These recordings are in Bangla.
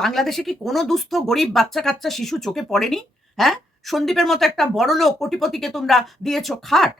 বাংলাদেশে কি কোনো দুস্থ গরিব বাচ্চা কাচ্চা শিশু চোখে পড়েনি? হ্যাঁ? সন্দীপের মতো একটা বড় লোক কোটিপতিকে তোমরা দিয়েছ খাট,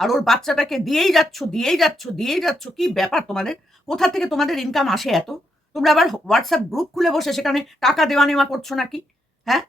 আর ওর বাচ্চাটাকে দিয়েই যাচ্ছ দিয়েই যাচ্ছ দিয়েই যাচ্ছ, কি ব্যাপার তোমাদের? কোথা থেকে তোমাদের ইনকাম আসে এত? তোমরা আবার হোয়াটসঅ্যাপ গ্রুপ খুলে বসে সেখানে টাকা দেওয়া নেওয়া করছ নাকি? হ্যাঁ?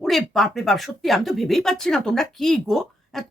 ওরে বাপরে বাপ, সত্যি আমি তো ভেবেই পাচ্ছি না তোমরা কি গো?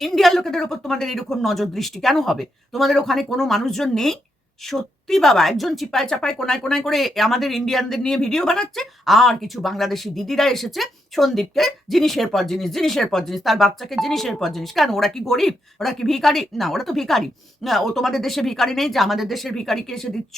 ইন্ডিয়ার লোকেদের ওপর তোমাদের এরকম নজর দৃষ্টি কেন হবে? তোমাদের ওখানে কোনো মানুষজন নেই? সত্যি বাবা, একজন চিপায় চাপায় কোনায় কোনায় করে আমাদের ইন্ডিয়ানদের নিয়ে ভিডিও বানাচ্ছে, আর কিছু বাংলাদেশি দিদিরা এসেছে সন্দীপকে, জিনিসের পর জিনিস, জিনিসের পর জিনিস, তার বাচ্চাকে জিনিসের পর জিনিস। কেন? ওরা কি গরিব? ওরা কি ভিখারি? না, ওরা তো ভিখারি। না, ও তোমাদের দেশে ভিখারি নেই, যে আমাদের দেশের ভিখারিকে এসে দিচ্ছ?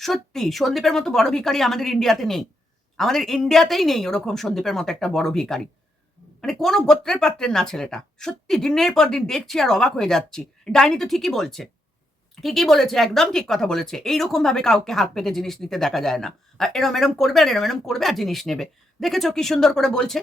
সত্যি, সন্দীপের মতো বড় ভিখারি আমাদের ইন্ডিয়াতে নেই। আমাদের ইন্ডিয়াতেই নেই ওরকম সন্দীপের মতো একটা বড় ভিখারি। মানে কোনো গোত্রের পাত্রের না ছেলেটা। সত্যি, দিনের পর দিন দেখছি আর অবাক হয়ে যাচ্ছি। ডাইনি তো ঠিকই বলছে। ঠিকই বলেছে, একদম ঠিক কথা বলেছে। এইরকম ভাবে কাউকে হাত পেতে জিনিস নিতে দেখা যায় না। আর এরম এরম করবে আর এরম এরম করবে আর জিনিস নেবে। দেখেছ কি সুন্দর করে বলছে?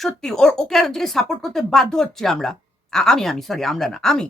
সত্যি, ওর, ওকে আর যে সাপোর্ট করতে বাধ্য হচ্ছে আমরা। আমি আমি সরি আমরা না, আমি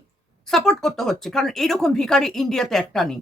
সাপোর্ট করতে হচ্ছে। কারণ এইরকম ভিকারি ইন্ডিয়াতে একটা নেই।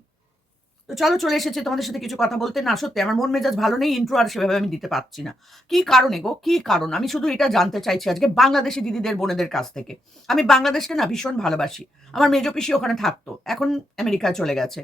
তো চলো চলে এসেছে, তোমাদের সাথে কিছু কথা বলতে না সত্যি, আমার মন মেজাজ ভালো নেই ইন্ট্রো আর সেভাবে আমি দিতে পারছি না। কি কারণে গো? কি কারণ? আমি শুধু এটা জানতে চাইছি আজকে বাংলাদেশি দিদিদের, বোনেদের কাছ থেকে। আমি বাংলাদেশকে না ভীষণ ভালোবাসি। আমার মেজো পিসি ওখানে থাকতো, এখন আমেরিকায় চলে গেছে।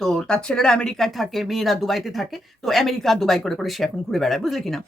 তো তার ছেলেরা আমেরিকায় থাকে, মেয়েরা দুবাইতে থাকে, তো আমেরিকা দুবাই করে করে সে এখন ঘুরে বেড়ায়, বুঝলে কিনা?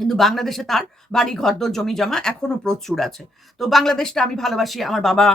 কিন্তু বাংলাদেশে তার বাড়ি, ঘরদোর, জমি জমা এখনও প্রচুর আছে। তো বাংলাদেশটা আমি ভালোবাসি আমার বাবা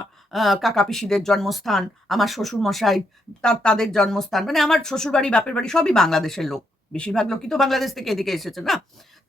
কাকা পিসিদের জন্মস্থান, আমার শ্বশুর মশাই তার, তাদের জন্মস্থান মানে আমার শ্বশুর বাড়ি বাপের বাড়ি সবই বাংলাদেশের লোক। বেশিরভাগ লোকই তো বাংলাদেশ থেকে এদিকে এসেছে, না?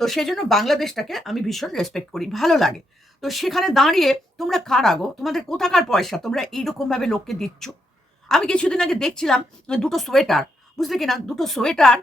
তো সেই জন্য বাংলাদেশটাকে আমি ভীষণ রেসপেক্ট করি, ভালো লাগে। তো সেখানে দাঁড়িয়ে তোমরা কার আগো তোমাদের কোথাকার পয়সা? তোমরা এইরকমভাবে লোককে দিচ্ছ? আমি কিছুদিন আগে দেখছিলাম, দুটো সোয়েটার, বুঝলে কিনা? দুটো সোয়েটার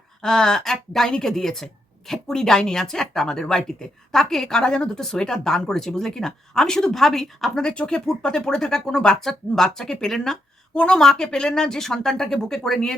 এক ডাইনিকে দিয়েছে। খেপুরি ডাইনি আছে একটা আমাদের ওয়াইটিতে তাকে কারা যেন দুটো সোয়েটার দান করেছে, বুঝলে কিনা আমি শুধু ভাবি, আপনাদের চোখে ফুটপাতে পড়ে থাকা কোনো বাচ্চা, বাচ্চাকে পেলেন না? কোনো মাকে পেলেন না যে সন্তানটাকে বুকে করে নিয়ে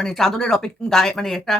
মানে চাদরের অপেক্ষা গায়ে মানে একটা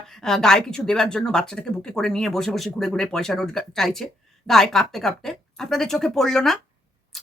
গায়ে কিছু দেওয়ার জন্য বাচ্চাটাকে বুকে করে নিয়ে বসে বসে ঘুরে ঘুরে পয়সা রোজগার চাইছে। গায়ে কাঁপতে কাঁপতে। আপনাদের চোখে পড়ল না?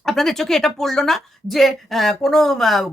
আপনাদের চোখে এটা পড়ল না যে কোনো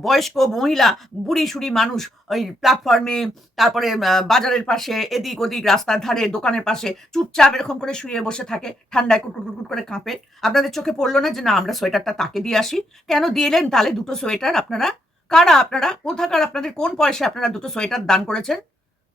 বয়স্ক মহিলা, বুড়ি সুড়ি মানুষ ওই প্ল্যাটফর্মে তারপরে বাজারের পাশে, এদিক ওদিক, রাস্তার ধারে, দোকানের পাশে চুপচাপ এরকম করে শুয়ে বসে থাকে, ঠান্ডায় কুটকুট কুটকুট করে কাঁপে। আপনাদের চোখে পড়ল না যে, না, আমরা সোয়েটারটা তাকে দিয়ে আসি কেন দিলেন তাহলে দুটো সোয়েটার আপনারা, কারা আপনারা? কোথাকার আপনাদের? কোন পয়সা আপনারা দুটো সোয়েটার দান করেছেন?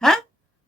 হ্যাঁ?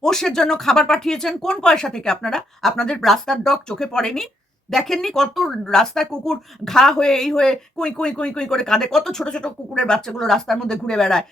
পোষের জন্য খাবার পাঠিয়েছেন? কোন পয়সা থেকে আপনারা? আপনাদের রাস্তার ডগ চোখে পড়েনি? দেখেননি কত রাস্তার কুকুর ঘা হয়ে, এই হয়ে, কুই কুই কুই কুই করে কাঁদে, কত ছোট ছোট কুকুরের বাচ্চাগুলো রাস্তার মধ্যে ঘুরে বেড়ায়।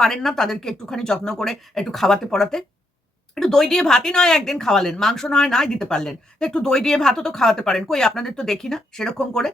পারেন না তাদেরকে একটুখানি যত্ন করে একটু খাওয়াতে পড়াতে। একটু দই দিয়ে ভাতই নয়, একদিন খাওয়ালেন। মাংস নয়, নাই দিতে পারলেন। একটু দই দিয়ে ভাতও তো খাওয়াতে পারেন। কই, আপনাদের তো দেখি না, সেরকম করে।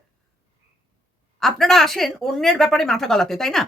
আপনারা আসেন অন্যের ব্যাপারে মাথা গলাতে, তাই না?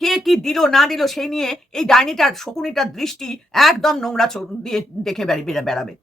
কে কি দিল, না দিল, সেই নিয়ে এই ডাইনিটার, শকুনিটার দৃষ্টি একদম নোংরা দিয়ে দেখে বেড়ে বেড়াবে।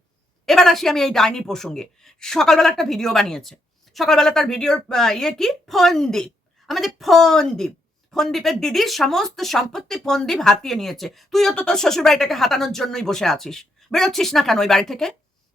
এবার আসি আমি এই ডাইনির প্রসঙ্গে। সকালবেলা একটা ভিডিও বানিয়েছে। সকালবেলা তার ভিডিওর ইয়ে কি? ফন্দীপ। আমাদের ফন্দীপ। ফন্দীপের দিদির সমস্ত সম্পত্তি ফন্দীপ হাতিয়ে নিয়েছে। তুইও তো তোর শ্বশুর বাড়িটাকে হাতানোর জন্যই বসে আছিস। বেরোচ্ছিস না কেন ওই বাড়ি থেকে?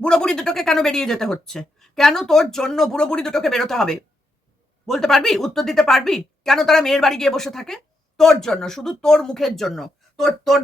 বুড়ো বুড়ি দুটোকে কেন বেরিয়ে যেতে হচ্ছে? কেন তোর জন্য বুড়ো বুড়ি দুটোকে বেরোতে হবে? বলতে পারবি? উত্তর দিতে পারবি? কেন তারা মেয়ের বাড়ি গিয়ে বসে থাকে? তোর জন্য, শুধু তোর মুখের জন্য, তোর তোর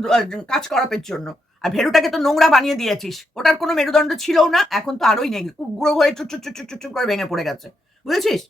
কাজ করাপের জন্য। আর ভেড়ুটাকে তো নোংরা বানিয়ে দিয়েছিস। ওটার কোনো মেরুদণ্ড ছিলও না, এখন তো আরোই নেই। গুঁড়ো হয়ে চুচুর চুচুর চুচুর করে ভেঙে পড়ে গেছে। বুঝেছিস?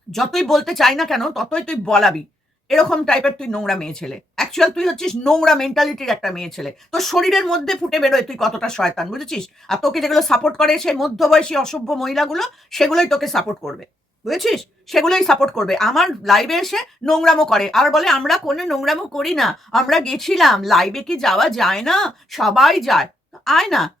যতই বলতে চাই না কেন, ততই তুই বলাবি। এরকম টাইপের তুই নোংরা মেয়ে ছেলে। অ্যাকচুয়াল তুই হচ্ছিস নোংরা মেন্টালিটির একটা মেয়ে ছেলে। তোর শরীরের মধ্যে ফুটে বেরোয় তুই কতটা শয়তান, বুঝেছিস? আর তোকে যেগুলো সাপোর্ট করে সেই মধ্যবয়সী অসভ্য মহিলাগুলো, সেগুলোই তোকে সাপোর্ট করবে। বুঝেছিস? সেগুলোই সাপোর্ট করবে। আমার লাইভে এসে নোংরামো করে। আর বলে, আমরা কোনো নোংরামো করি না। আমরা গেছিলাম। লাইভে কি যাওয়া যায় না? সবাই যায়। আয় না।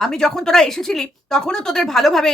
আমি যখন তোরা এসেছিলি, তখনও তোদের ভালোভাবে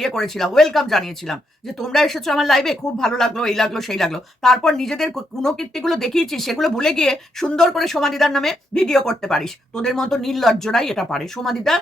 ইয়ে করেছিলাম ওয়েলকাম জানিয়েছিলাম যে তোমরা এসেছ আমার লাইভে খুব ভালো লাগল, এই লাগল, সেই লাগল। তারপর নিজেদের গুণকীর্তিগুলো দেখিয়েছিস সেগুলো ভুলে গিয়ে সুন্দর করে সোমাদিদার নামে ভিডিও করতে পারিস। তোদের মতো নির্লজ্জরাই এটা পারে। সোমাদিদা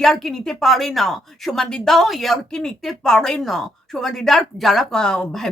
ইয়ারকি নিতে পারে না। সোমাদিদাও ইয়ারকি নিতে পারে না। সোমাদিদার যারা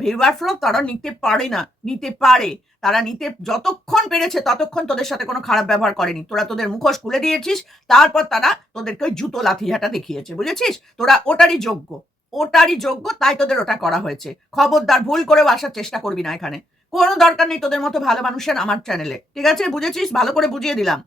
ভিউয়ার্সরা তারা নিতে পারে না। নিতে পারে। তারা নিতে যতক্ষণ পেরেছে ততক্ষণ তোদের সাথে কোনো খারাপ ব্যবহার করেনি। তোরা তোদের মুখোশ খুলে দিয়েছিস, তারপর তারা তোদেরকে জুতো লাঠিঝাটা দেখিয়েছে, বুঝেছিস? তোরা ওটারই যোগ্য ওটারই যোগ্য, তাই তোদের ওটা করা হয়েছে। খবরদার, ভুল করেও আসার চেষ্টা করবি না এখানে। কোনো দরকার নেই তোদের মতো ভালো মানুষের আমার চ্যানেলে ঠিক আছে? বুঝেছিস? ভালো করে বুঝিয়ে দিলাম।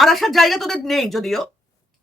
আর আসার জায়গা তোদের নেই যদিও,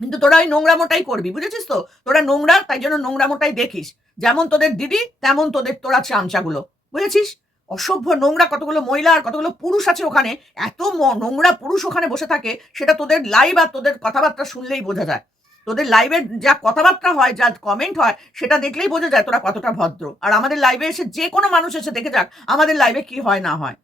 কিন্তু তোরা ওই নোংরামোটাই করবি, বুঝেছিস তো? তোরা নোংরা, তাই জন্য নোংরামোটাই দেখিস। যেমন তোদের দিদি, তেমন তোদের তোরা চামচাগুলো, বুঝেছিস? অসভ্য নোংরা কতগুলো মহিলা আর কতগুলো পুরুষ আছে ওখানে? এত নোংরা পুরুষ ওখানে বসে থাকে, সেটা তোদের লাইভ আর তোদের কথাবার্তা শুনলেই বোঝা যায়। তোদের লাইভের যা কথাবার্তা হয়, যা কমেন্ট হয়, সেটা দেখলেই বোঝা যায় তোরা কতটা ভদ্র। আর আমাদের লাইভে এসে যে কোনো মানুষ এসে দেখে যাক, আমাদের লাইভে কি হয়, না হয়।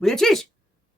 বুঝেছিস?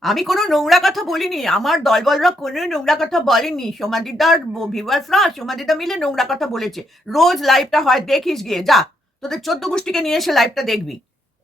আমি কোনো নোংরা কথা বলিনি, আমার দলবলরা কোনো নোংরা কথা বলেনি সোমাদিদার ভিভার্সরা সোমাদিদা মিলে নোংরা কথা বলেছে। রোজ লাইভটা হয়, দেখিস গিয়ে, যা। তোদের চোদ্দ গোষ্ঠীকে নিয়ে এসে লাইভটা দেখবি।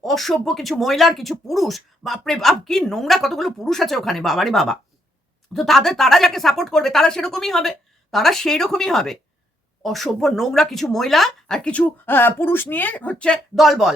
অসভ্য কিছু মহিলার কিছু পুরুষ। বাপরে বাপ, কি নোংরা কতগুলো পুরুষ আছে ওখানে, বাবারে বাবা। তো তাদের, তারা যাকে সাপোর্ট করবে, তারা সেরকমই হবে, তারা সেই রকমই হবে। অসভ্য, নোংরা কিছু মহিলা আর কিছু পুরুষ নিয়ে হচ্ছে দলবল,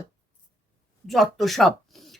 যত সব।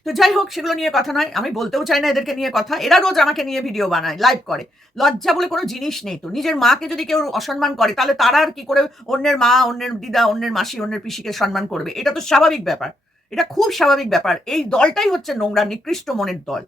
তো যাই হোক, সেগুলো নিয়ে কথা নয়, আমি বলতেও চাই না এদেরকে নিয়ে কথা। এরা রোজ আমাকে নিয়ে ভিডিও বানায় লাইভ করে। লজ্জা বলে কোনো জিনিস নেই তো। নিজের মাকে যদি কেউ অসম্মান করে, তাহলে তারা আর কি করে অন্যের মা, অন্যের দিদা, অন্যের মাসি, অন্যের পিসিকে সম্মান করবে? এটা তো স্বাভাবিক ব্যাপার। এটা খুব স্বাভাবিক ব্যাপার। এই দলটাই হচ্ছে নোংরা, নিকৃষ্ট মনের দল।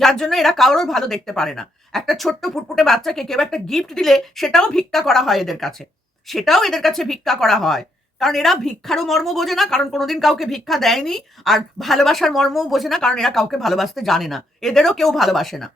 যার জন্য এরা কারোর ভালো দেখতে পারে না। একটা ছোট্ট ফুটফুটে বাচ্চাকে কেউ একটা গিফট দিলে সেটাও ভিক্ষা করা হয় এদের কাছে। সেটাও এদের কাছে ভিক্ষা করা হয়। কারণ এরা ভিক্ষারও মর্ম বোঝে না, কারণ কোনোদিন কাউকে ভিক্ষা দেয়নি। আর ভালোবাসার মর্মও বোঝে না, কারণ এরা কাউকে ভালোবাসতে জানে না। এদেরও কেউ ভালোবাসে না।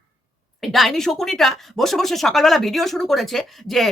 এই ডাইনি শকুনিটা বসে বসে সকালবেলা ভিডিও শুরু করেছে যে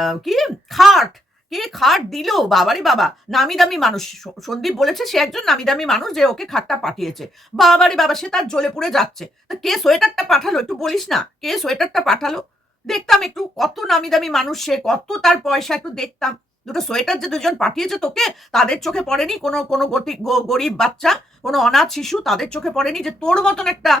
কি? খাট। কে খাট দিল? বাবারে বাবা। নামি দামি মানুষ। সন্দীপ বলেছে সে একজন নামি দামি মানুষ যে ওকে খাটটা পাঠিয়েছে। বাবারে বাবা, সে তার জ্বলে পুড়ে যাচ্ছে। তা কে সোয়েটারটা পাঠালো? একটু বলিস না। কে সোয়েটারটা পাঠালো? দেখতাম একটু কত নামি দামি মানুষ সে, কত তার পয়সা একটু দেখতাম। দুটো সোয়েটার যে দুজন পাঠিয়েছে তোকে, তাদের চোখে পড়েনি কোনো কোনো গতি- গরিব বাচ্চা, কোনো অনাথ শিশু, তাদের চোখে পড়েনি যে তোর মতন একটা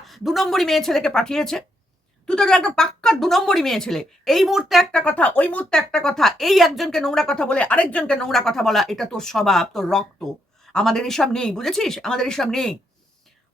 দু নম্বরই মেয়ে ছেলেকে পাঠিয়েছে? তুই তো একটা পাক্কা দু নম্বরই মেয়ে ছেলে। এই মুহূর্তে একটা কথা, ওই মুহূর্তে একটা কথা, এই একজনকে নোংরা কথা বলে আরেকজনকে নোংরা কথা বলা, এটা তোর স্বভাব, তোর রক্ত। আমাদের এসব নেই, বুঝেছিস? আমাদের এসব নেই।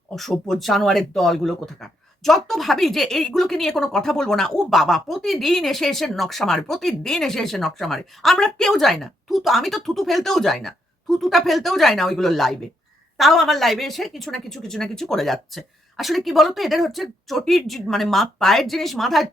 অসভ্য জানোয়ারের দলগুলো কোথাকার? যত ভাবি যে এইগুলোকে নিয়ে কোনো কথা বলব না, ও বাবা, প্রতিদিন এসে এসে নকশা মারে, প্রতিদিন এসে এসে নকশা মারে। আমরা কেউ যাই না। থুতু, আমি তো থুতু ফেলতেও যাই না। থুতুটা ফেলতেও যাই না ওইগুলোর লাইভে তাও আমার লাইভে এসে কিছু না কিছু কিছু না কিছু করে যাচ্ছে। আসলে কি বলতো? এদের হচ্ছে চটির মানে পায়ের জিনিস মাথায়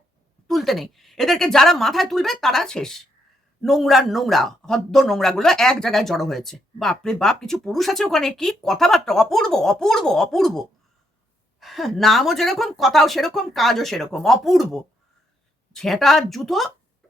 তুলতে নেই। এদেরকে যারা মাথায় তুলবে, তারা শেষ। নোংরা নোংরা, হদ্দ নোংরাগুলো এক জায়গায় জড়ো হয়েছে। বাপরে বাপ, কিছু পুরুষ আছে ওখানে? কি কথাবার্তা? অপূর্ব অপূর্ব অপূর্ব। নামও যেরকম, কথাও সেরকম, কাজও সেরকম, অপূর্ব। ছেঁটা জুতো,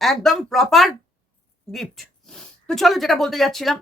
একদম প্রপার গিফট তো চলো যেটা বলতে যাচ্ছিলাম।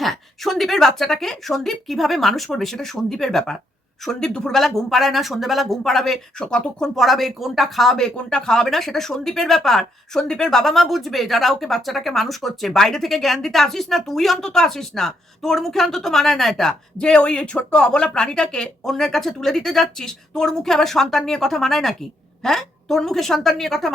হ্যাঁ সন্দীপের বাচ্চাটাকে, সন্দীপ কীভাবে মানুষ করবে, সেটা সন্দীপের ব্যাপার। সন্দীপ দুপুরবেলা ঘুম পাড়ায় না, সন্ধ্যেবেলা ঘুম পাড়াবে কতক্ষণ পড়াবে, কোনটা খাওয়াবে কোনটা খাওয়াবে না, সেটা সন্দীপের ব্যাপার। সন্দীপের বাবা মা বুঝবে, যারা ওকে বাচ্চাটাকে মানুষ করছে। বাইরে থেকে জ্ঞান দিতে আসিস না, তুই অন্তত আসিস না। তোর মুখে অন্তত মানায় না এটা। যে ওই ছোট্ট অবলা প্রাণীটাকে অন্যের কাছে তুলে দিতে যাচ্ছিস, তোর মুখে আবার সন্তান নিয়ে কথা মানায় নাকি? হ্যাঁ? তোর মুখে সন্তান নিয়ে কথা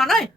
মানায়?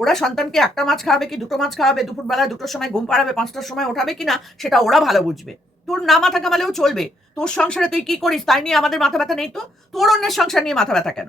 ওরা সন্তানকে একটা মাছ খাওয়াবে কি? দুটো মাছ খাওয়াবে? দুপুরবেলায় দুটোর সময় ঘুম পাড়াবে, পাঁচটার সময় ওঠাবে কি না? সেটা ওরা ভালো বুঝবে। তোর না মাথা কামালেও চলবে। তোর সংসারে তুই কি করিস? তাই নিয়ে আমাদের মাথা ব্যথা নেই তো? তোর অন্যের সংসার নিয়ে মাথা ব্যথা কেন?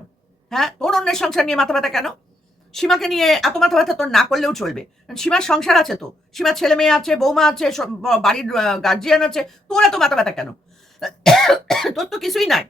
হ্যাঁ? তোর অন্যের সংসার নিয়ে মাথা ব্যথা কেন? সীমাকে নিয়ে এত মাথা ব্যথা তোর না করলেও চলবে। সীমার সংসার আছে তো? সীমার ছেলে মেয়ে আছে, বৌমা আছে বাড়ির গার্জিয়ান আছে। তোর এত মাথা ব্যথা কেন? তোর তো কিছুই নাই।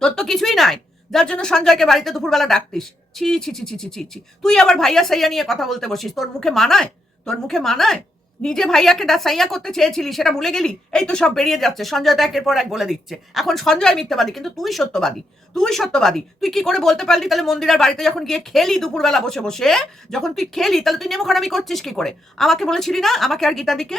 তোর তো কিছুই নাই। যার জন্য সঞ্জয়কে বাড়িতে দুপুরবেলা ডাকতিস। ছি ছি ছি ছি ছি ছি তুই আবার ভাইয়া সাইয়া নিয়ে কথা বলতে বসিস। তোর মুখে মানায়? তোর মুখে মানায়? নিজে ভাইয়াকে ডা সাইয়া করতে চেয়েছিলি, সেটা ভুলে গেলি? এই তো সব বেরিয়ে যাচ্ছে, সঞ্জয় তো একের পর এক বলে দিচ্ছে। এখন সঞ্জয় মিথ্যাবাদী, কিন্তু তুই সত্যবাদী তুই সত্যবাদী। তুই কি করে বলতে পারলি তাহলে মন্দিরের বাড়িতে যখন গিয়ে খেলি দুপুরবেলা বসে বসে? যখন তুই খেলি, তাহলে তুই নেমো খারামি করছিস কি করে? আমাকে বলেছিলি না, আমাকে আর গীতাদিকে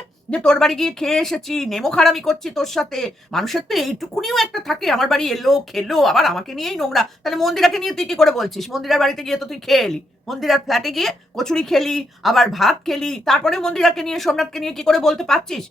যে তোর বাড়ি গিয়ে খেয়ে এসেছি নেমো খারামি করছি তোর সাথে। মানুষের তো এইটুকুনিও একটা থাকে, আমার বাড়ি এলো, খেলো, আবার আমাকে নিয়েই নোংরা। তাহলে মন্দিরাকে নিয়ে তুই কি করে বলছিস? মন্দিরার বাড়িতে গিয়ে তো তুই খেয়ে এলি। মন্দিরার ফ্ল্যাটে গিয়ে কচুরি খেলি আবার ভাত খেলি তারপরে মন্দিরাকে নিয়ে সোমনাথকে নিয়ে কি করে বলতে পারছিস?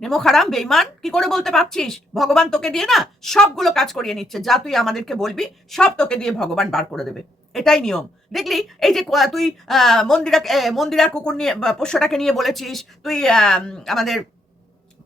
নেমো খারাম বেইমান কি করে বলতে পারছিস? ভগবান তোকে দিয়ে না সবগুলো কাজ করিয়ে নিচ্ছে যা তুই আমাদেরকে বলবি সব তোকে দিয়ে ভগবান বার করে দেবে। এটাই নিয়ম। দেখলি এই যে তুই মন্দিরা মন্দিরার কুকুর নিয়ে পোষ্যটাকে নিয়ে বলেছিস তুই আম, আমাদের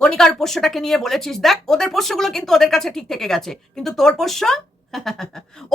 কণিকার পোষ্যটাকে নিয়ে বলেছিস দেখ ওদের পোষ্যগুলো কিন্তু ওদের কাছে ঠিক থেকে গেছে কিন্তু তোর পোষ্য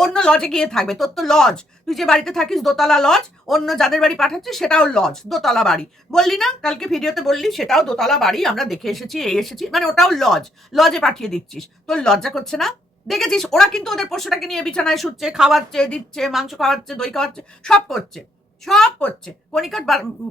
অন্য লজে গিয়ে থাকবে, তোর তো লজ তুই যে বাড়িতে থাকিস, দোতলা লজ অন্য যাদের বাড়ি পাঠাচ্ছিস, সেটাও লজ দোতলা বাড়ি। বললি না? কালকে ভিডিওতে বললি, সেটাও দোতলা বাড়ি, আমরা দেখে এসেছি, এই এসেছি মানে ওটাও লজ লজে পাঠিয়ে দিচ্ছিস। তোর লজ্জা করছে না? দেখেছিস, ওরা কিন্তু ওদের পশুটাকে নিয়ে বিছানায় শুচ্ছে, খাওয়াচ্ছে, দিচ্ছে, মাংস খাওয়াচ্ছে, দই খাওয়াচ্ছে, সব করছে সব করছে। কণিকার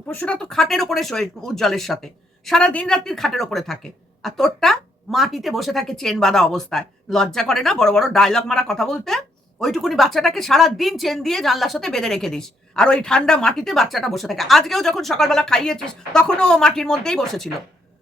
পোষ্যটা তো খাটের ওপরে উজ্জ্বলের সাথে। সারা দিন রাত্রির খাটের ওপরে থাকে। আর তোরটা মাটিতে বসে থাকে চেন বাঁধা অবস্থায়। লজ্জা করে না? বড় বড় ডায়লগ মারা কথা বলতে? ওইটুকুনি বাচ্চাটাকে সারা দিন চেন দিয়ে জানলার সাথে বেঁধে রেখে দিস। আর ওই ঠান্ডা মাটিতে বাচ্চাটা বসে থাকে। আজকেও যখন সকালবেলা খাইয়েছিস, তখনও ও মাটির মধ্যেই বসেছিল।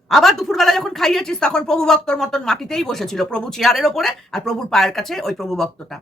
আবার দুপুরবেলা যখন খাইয়েছিস, তখন প্রভু ভক্তর মতন মাটিতেই বসেছিল, প্রভু চেয়ারের ওপরে আর প্রভুর পায়ের কাছে ওই প্রভু ভক্তটা।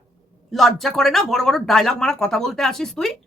লজ্জা করে না? বড় বড় ডায়লগ মারা কথা বলতে আসিস তুই?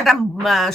একটা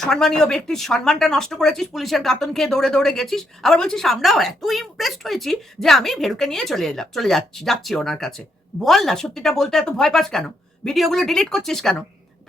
সম্মানীয় ব্যক্তির সম্মানটা নষ্ট করেছিস, পুলিশের গাতন খেয়ে দৌড়ে দৌড়ে গেছিস, আবার বলছিস, আমরাও এত ইমপ্রেসড হয়েছি যে আমি ভেরুকে নিয়ে চলে এলাম, চলে যাচ্ছি যাচ্ছি ওনার কাছে। বল না, সত্যিটা বলতে এত ভয় পাস কেন? ভিডিওগুলো ডিলিট করছিস কেন?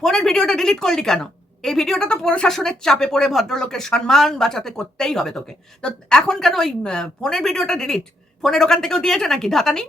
ফোনের ভিডিওটা ডিলিট করলি কেন? এই ভিডিওটা তো প্রশাসনের চাপে পড়ে ভদ্রলোকের সম্মান বাঁচাতে করতেই হবে তোকে। তো এখন কেন ওই ফোনের ভিডিওটা ডিলিট ফোনের ওখান থেকেও দিয়েছে নাকি? ধাতানি?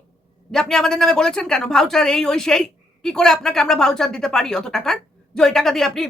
যে আপনি আমাদের নামে বলেছেন কেন? ভাউচার এই, ওই, সেই, কি করে আপনাকে আমরা ভাউচার দিতে পারি অত টাকার? যে ওই টাকা দিয়ে আপনি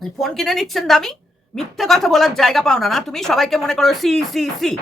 ফোন কিনে নিচ্ছেন দামি? মিথ্যে কথা বলার জায়গা পাও না না? তুমি সবাইকে মনে করো সি সি সি।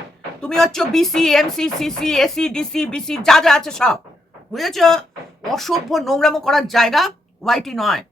তুমি হচ্ছে BC MC CC AC DC BC যা যা আছে সব। বুঝেছ? অসভ্য নোংরামো করার জায়গা ওয়াইটি নয়।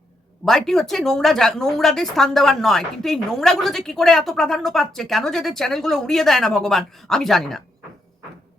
ওয়াইটি হচ্ছে নোংরা নোংরাদের স্থান দেওয়ার নয়। কিন্তু এই নোংরাগুলো যে কি করে এত প্রাধান্য পাচ্ছে, কেন যে এদের চ্যানেলগুলো উড়িয়ে দেয় না ভগবান, আমি জানি না।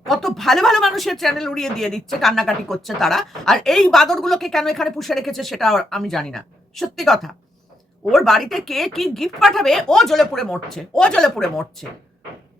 কত ভালো ভালো মানুষের চ্যানেল উড়িয়ে দিয়ে দিচ্ছে, কান্নাকাটি করছে তারা। আর এই বাদরগুলোকে কেন এখানে পুষে রেখেছে সেটা আমি জানি না। সত্যি কথা। ওর বাড়িতে কে কি গিফট পাঠাবে, ও জ্বলে পুড়ে মরছে, ও জ্বলে পুড়ে মরছে।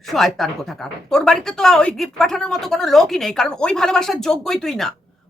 শয়তান কোথাকার। তোর বাড়িতে তো ওই গিফট পাঠানোর মতো কোনো লোকই নেই, কারণ ওই ভালোবাসার যোগ্যই তুই না।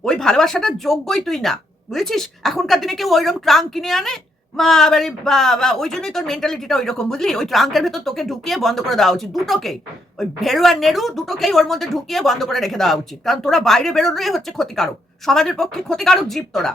ওই ভালোবাসাটার যোগ্যই তুই না, বুঝেছিস? এখনকার দিনে কেউ ওইরকম ট্রাঙ্ক কিনে আনে? মা, বাড়ি বা ওই জন্যই তোর মেন্টালিটিটা ওই রকম বুঝলি? ওই ট্রাঙ্কের ভেতর তোকে ঢুকিয়ে বন্ধ করে দেওয়া উচিত দুটোকেই ওই ভেরু আর নেরু দুটোকেই ওর মধ্যে ঢুকিয়ে বন্ধ করে রেখে দেওয়া উচিত, কারণ তোরা বাইরে বেরোনোই হচ্ছে ক্ষতিকারক। সমাজের পক্ষে ক্ষতিকারক জীব তোরা।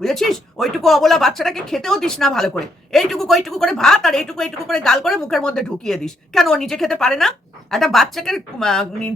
বুঝেছিস? ওইটুকু অবলা বাচ্চাটাকে খেতেও দিস না ভালো করে। এইটুকু ওইটুকু করে ভাত আর এইটুকু এইটুকু করে গাল করে মুখের মধ্যে ঢুকিয়ে দিস। কেন ও নিজে খেতে পারে না? একটা বাচ্চাকে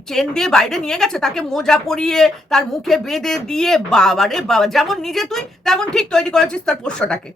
চেন দিয়ে বাইরে নিয়ে গেছে, তাকে মোজা পরিয়ে, তার মুখে বেঁধে দিয়ে বাবা রে বাবা, যেমন নিজে তুই, তেমন ঠিক তৈরি করেছিস তার পোষ্যটাকে।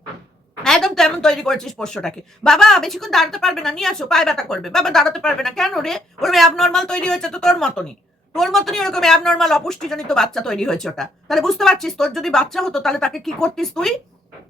একদম তেমন তৈরি করেছিস পোষ্যটাকে। বাবা, বেশিক্ষণ দাঁড়াতে পারবে না, নিয়ে আসো, পায়ে ব্যথা করবে। বাবা, দাঁড়াতে পারবে না। কেন রে? ওর অ্যাবনর্মাল তৈরি হয়েছে তো তোর মতনই। তোর মতনই ওরকম অ্যাবনর্মাল অপুষ্টিজনিত বাচ্চা তৈরি হয়েছে ওটা। তাহলে বুঝতে পারছিস, তোর যদি বাচ্চা হতো, তাহলে তাকে কি করতিস তুই?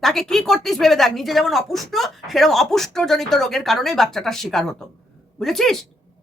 তাকে কি করতিস ভেবে দেখ, নিজে যেমন অপুষ্ট, সেরকম অপুষ্টজনিত রোগের কারণেই বাচ্চাটার শিকার হতো। বুঝেছিস?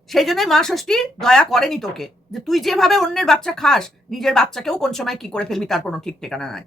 সেই জন্যই মা ষষ্ঠী দয়া করেনি তোকে, যে তুই যেভাবে অন্যের বাচ্চা খাস, নিজের বাচ্চাকেও কোন সময় কি করে ফেলবি তার কোনো ঠিক ঠিকানা নাই।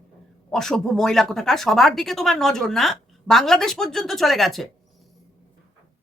অসভ্য মহিলা কোথাকার, সবার দিকে তোমার নজর না, বাংলাদেশ পর্যন্ত চলে গেছে।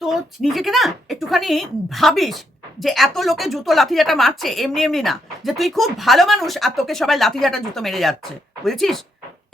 তো নিজেকে না একটুখানি ভাবিস যে এত লোকে জুতো লাঠিজাটা মারছে, এমনি এমনি না। যে তুই খুব ভালো মানুষ আর তোকে সবাই লাঠিজাটা জুতো মেরে যাচ্ছে। বুঝেছিস?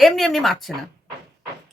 এমনি এমনি মারছে না।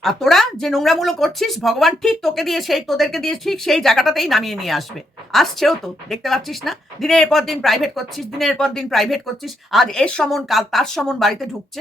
আর তোরা যে নোংরামূলো করছিস, ভগবান ঠিক তোকে দিয়ে সেই, তোদেরকে দিয়ে ঠিক সেই জায়গাটাতেই নামিয়ে নিয়ে আসবে। আসছেও তো, দেখতে পাচ্ছিস না? দিনের পর দিন প্রাইভেট করছিস, দিনের পর দিন প্রাইভেট করছিস, আজ এর সমন, কাল তার সমন বাড়িতে ঢুকছে।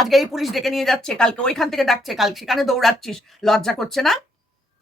আজকে এই পুলিশ ডেকে নিয়ে যাচ্ছে, কালকে ওইখান থেকে ডাকছে, কাল সেখানে দৌড়াচ্ছিস, লজ্জা করছে না?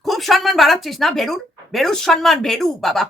খুব সম্মান বাড়াচ্ছিস না ভেরুর ভেরুর সম্মান, ভেরু, বাবা।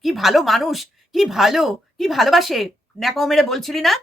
কি ভালো মানুষ, কি ভালো, কি ভালোবাসে। ন্যাকাও মেরে বলছিলি না?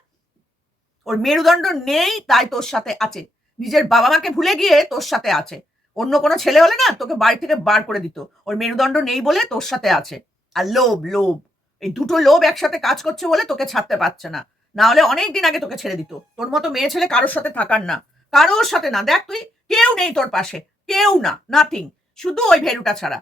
ওর মেরুদণ্ড নেই, তাই তোর সাথে আছে। নিজের বাবা মাকে ভুলে গিয়ে তোর সাথে আছে। অন্য কোনো ছেলে হলে না, তোকে বাড়ি থেকে বার করে দিত। ওর মেরুদণ্ড নেই বলে তোর সাথে আছে। আর লোভ লোভ। এই দুটো লোভ একসাথে কাজ করছে বলে তোকে ছাড়তে পারছে না। না হলে অনেক দিন আগে তোকে ছেড়ে দিত। তোর মতো মেয়ে ছেলে কারোর সাথে থাকার না। কারোর সাথে না। দেখ তুই, কেউ নেই তোর পাশে। কেউ না নাথিং শুধু ওই ভেরুটা ছাড়া।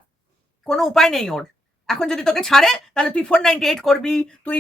কোনো উপায় নেই ওর। এখন যদি তোকে ছাড়ে, তাহলে তুই ফোর নাইনটি এইট করবি, তুই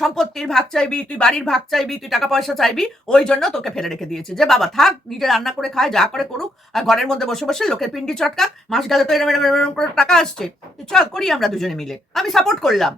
সম্পত্তির ভাগ চাইবি, তুই বাড়ির ভাগ চাইবি, তুই টাকা পয়সা চাইবি, ওই জন্য তোকে ফেলে রেখে দিয়েছে। যে বাবা, থাক, নিজে রান্না করে খায়, যা করে করুক, আর ঘরের মধ্যে বসে বসে লোকের পিন্ডি চটকা মাস গেলে তো এরম এরম করে টাকা আসছে। চল, করি আমরা দুজনে মিলে। আমি সাপোর্ট করলাম।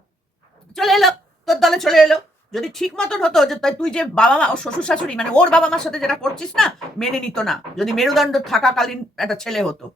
চলে এলো, তোর দলে চলে এলো। যদি ঠিক মতন হতো যে, তাই যে বাবা মা শ্বশুর শাশুড়ি মানে ওর বাবা মার সাথে যেটা করছিস না, মেনে নিত না। যদি মেরুদণ্ড থাকাকালীন একটা ছেলে হতো।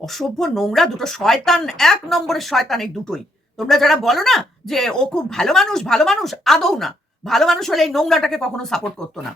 অসভ্য নোংরা দুটো শয়তান, এক নম্বরের শয়তান এই দুটোই। তোমরা যারা বলো না যে ও খুব ভালো মানুষ ভালো মানুষ, আদৌ না। ভালো মানুষ হলে এই নোংরাটাকে কখনো সাপোর্ট করতো না।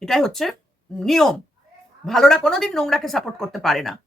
এটাই হচ্ছে নিয়ম। ভালোরা কোনোদিন নোংরাকে সাপোর্ট করতে পারে না।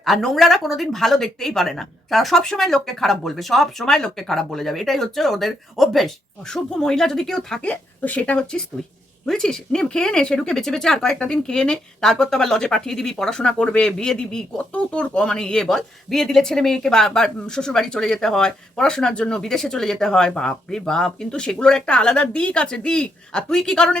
আর নোংরারা কোনোদিন ভালো দেখতেই পারে না। তারা সবসময় লোককে খারাপ বলবে, সব সময় লোককে খারাপ বলে যাবে। এটাই হচ্ছে ওদের অভ্যেস। অসভ্য মহিলা যদি কেউ থাকে, তো সেটা হচ্ছিস তুই বুঝেছিস? নে খেয়ে নে সেটুকে বেঁচে বেঁচে আর কয়েকটা দিন খেয়ে নে। তারপর তো আবার লজে পাঠিয়ে দিবি, পড়াশোনা করবে, বিয়ে দিবি, কত তোর মানে ইয়ে বল। বিয়ে দিলে ছেলে মেয়েকে বা বা শ্বশুর বাড়ি চলে যেতে হয়, পড়াশোনার জন্য বিদেশে চলে যেতে হয়। বাপ রে বাপ, কিন্তু সেগুলোর একটা আলাদা দিক আছে, দিক। আর তুই কি কারণে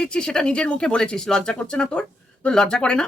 দিচ্ছিস সেটা নিজের মুখে বলেছিস, লজ্জা করছে না তোর? তোর লজ্জা করে না?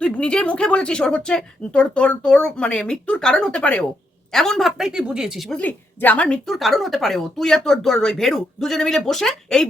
তুই নিজের মুখে বলেছিস, ওর হচ্ছে তোর তোর তোর মানে মৃত্যুর কারণ হতে পারে ও। এমন ভাবটাই তুই বুঝিয়েছিস, বুঝলি? যে আমার মৃত্যুর কারণ হতে পারে ও। তুই আর তোর ওই ভেরু, দুজনে মিলে বসে এই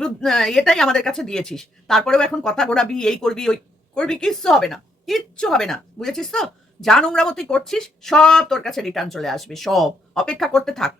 এটাই আমাদের কাছে দিয়েছিস। তারপরেও এখন কথা ঘোরাবি, এই করবি, ওই করবি, কিচ্ছু হবে না, কিচ্ছু হবে না, বুঝেছিস তো? যা নোংরামো তুই করছিস, সব তোর কাছে রিটার্ন চলে আসবে, সব। অপেক্ষা করতে থাক।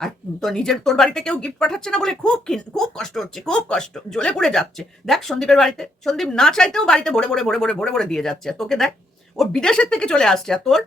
আর তোর নিজের, তোর বাড়িতে কেউ গিফট পাঠাচ্ছে না বলে খুব খুব কষ্ট হচ্ছে, খুব কষ্ট, জ্বলে পুড়ে যাচ্ছে। দেখ সন্দীপের বাড়িতে, সন্দীপ না চাইতেও বাড়িতে ভরে ভরে ভরে ভরে ভরে ভরে দিয়ে যাচ্ছে। তোকে দেখ, ও বিদেশের থেকে চলে আসছে, আর তোর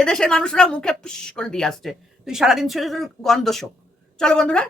এদেশের মানুষরা মুখে করে দিয়ে আসছে। তুই সারাদিন শুধু ছোট গন্ধ শোক। চলো বন্ধুরা